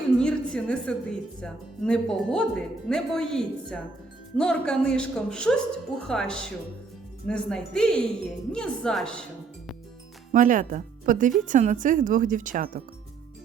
в нірці не сидиться, непогоди не боїться. Норка нишком шусть у хащу, не знайти її ні за що. Малята, подивіться на цих двох дівчаток.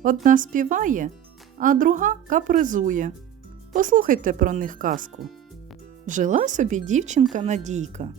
Одна співає, а друга капризує. Послухайте про них казку. Жила собі дівчинка Надійка.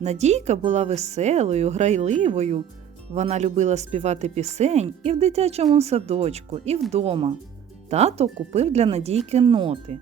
Надійка була веселою, грайливою. Вона любила співати пісень і в дитячому садочку, і вдома. Тато купив для Надійки ноти.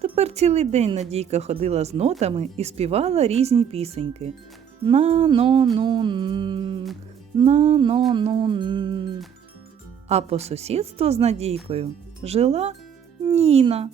Тепер цілий день Надійка ходила з нотами і співала різні пісеньки. на но ну на но ну А по сусідству з Надійкою жила Ніна.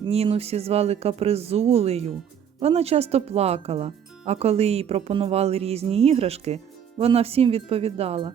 Ніну всі звали капризулею. Вона часто плакала, а коли їй пропонували різні іграшки, вона всім відповідала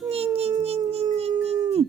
Ні-ні-ні-ні-ні-ні-ні.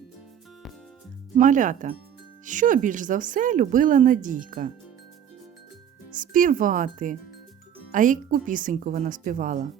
Малята, що більш за все любила Надійка? Співати. А яку пісеньку вона співала?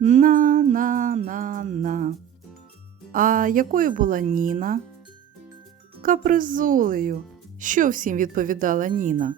На-на-на-на. А якою була Ніна? Капризулею. Що всім відповідала Ніна?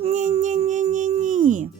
Ні-ні-ні-ні-ні.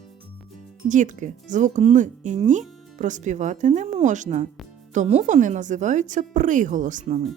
Дітки, звук Н і Ні проспівати не можна, тому вони називаються приголосними.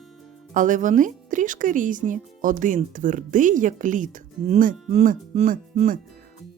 Але вони трішки різні. Один твердий, як лід Н, Н, Н, Н,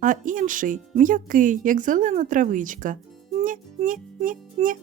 а інший м'який, як зелена травичка. Ні, ні, ні, ні.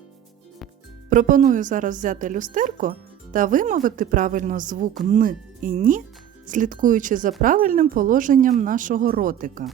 Пропоную зараз взяти люстерко та вимовити правильно звук Н і Ні, слідкуючи за правильним положенням нашого ротика.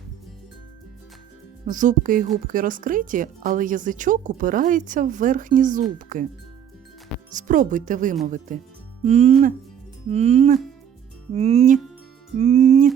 Зубки і губки розкриті, але язичок упирається в верхні зубки. Спробуйте вимовити Н, Н, Ні, Ні.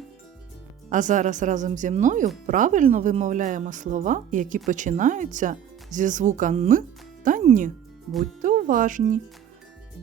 А зараз разом зі мною правильно вимовляємо слова, які починаються зі звука Н та Н. Будьте уважні.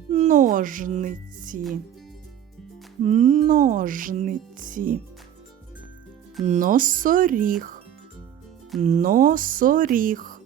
Ножниці. Ножниці. Носоріг. Носоріг.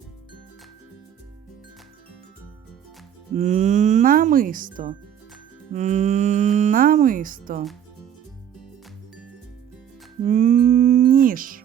Намисто. Намисто. Ніж.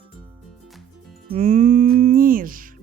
Ніж.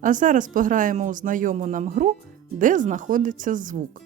А зараз пограємо у знайому нам гру, де знаходиться звук.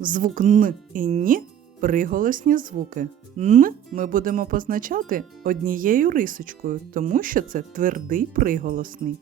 Звук Н і Ні приголосні звуки. Н ми будемо позначати однією рисочкою, тому що це твердий приголосний.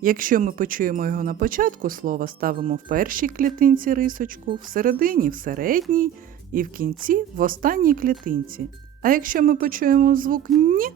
Якщо ми почуємо його на початку слова, ставимо в першій клітинці рисочку, всередині в середній і в кінці в останній клітинці. А якщо ми почуємо звук Ні,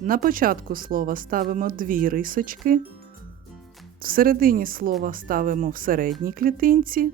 на початку слова ставимо дві рисочки, в середині слова ставимо в середній клітинці,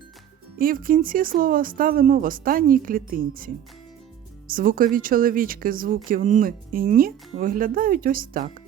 і в кінці слова ставимо в останній клітинці. Звукові чоловічки звуків Н і Ні виглядають ось так.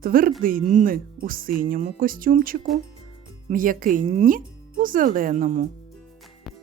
Твердий Н у синьому костюмчику, м'який Ні у зеленому.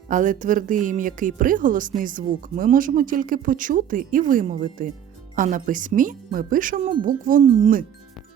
Але твердий і м'який приголосний звук ми можемо тільки почути і вимовити, а на письмі ми пишемо букву Н.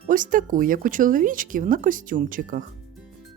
Ось таку, як у чоловічків на костюмчиках.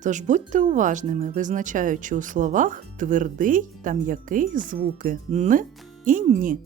Тож будьте уважними, визначаючи у словах твердий та м'який звуки Н і Ні.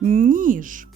Ніж.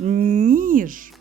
Ніж.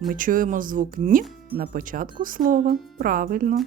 Ми чуємо звук Ні на початку слова. Правильно.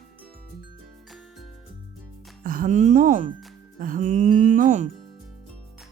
Гном. Гном.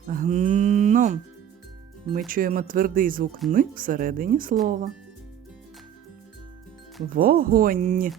Гном. Ми чуємо твердий звук Н всередині слова. Вогонь.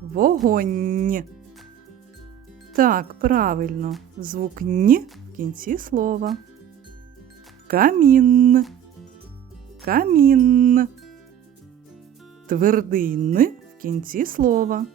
Вогонь. Так, правильно. Звук Н в кінці слова. Камін. Камін. Твердий Н в кінці слова.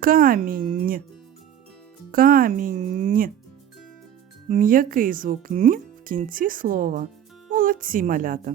Камінь. Камінь. М'який звук Н в кінці слова. Молодці малята.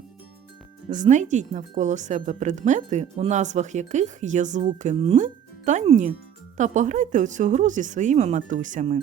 Знайдіть навколо себе предмети, у назвах яких є звуки Н та Н, та пограйте у цю гру зі своїми матусями.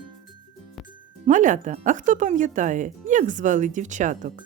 Малята, а хто пам'ятає, як звали дівчаток?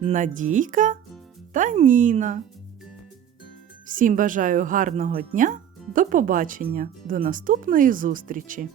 Надійка та Ніна. Всім бажаю гарного дня, До побачення, до наступної зустрічі!